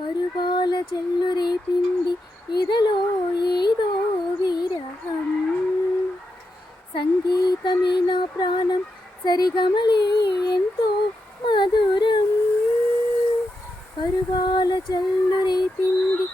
పరువాల చెల్లు రేపింది ఇదలో ఏదో విరహం. సంగీతమే నా ప్రాణం సరిగమలే ఎంతో మధురం. పరువాల చెల్లు రేపింది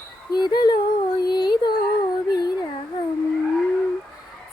ఇదలో ఏదో విరహం.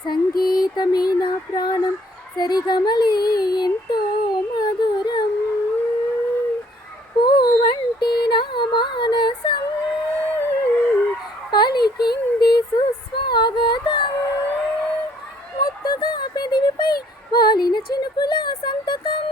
సంగీతమే నా ప్రాణం సరిగమలే పలికింది సుస్వాగతం. ముత్తుగా పెదవిపై వాలిన చినుకుల సంతకం.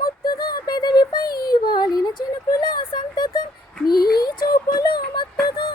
ముత్తుగా పెదవిపై వాలిన చినుకుల సంతకం. నీ చూపులో మత్తుగా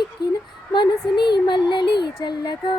ఎక్కిన మనసుని మల్లలి చల్లగా.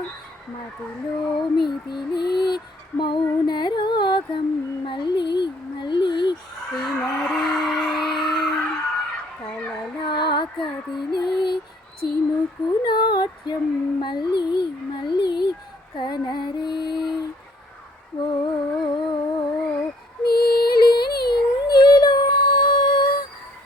మదిలో మిదిలే మౌన రోగం. మళ్ళీ మళ్ళీ వినరే. కలలా కదిలే చినుకు నాట్యం మళ్ళీ మళ్ళీ కనరే. ఓ నీలినింగిలో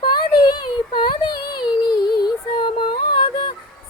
పది పది నీ సమాగ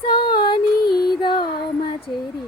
సానిదామ చెరి